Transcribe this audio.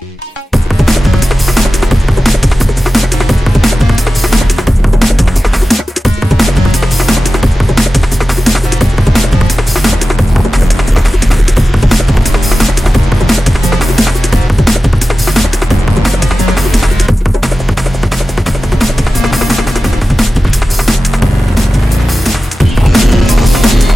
Bye.